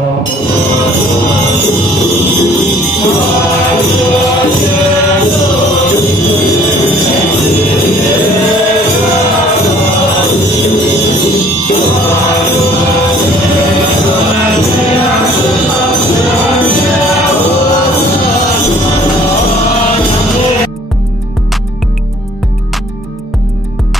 Oh,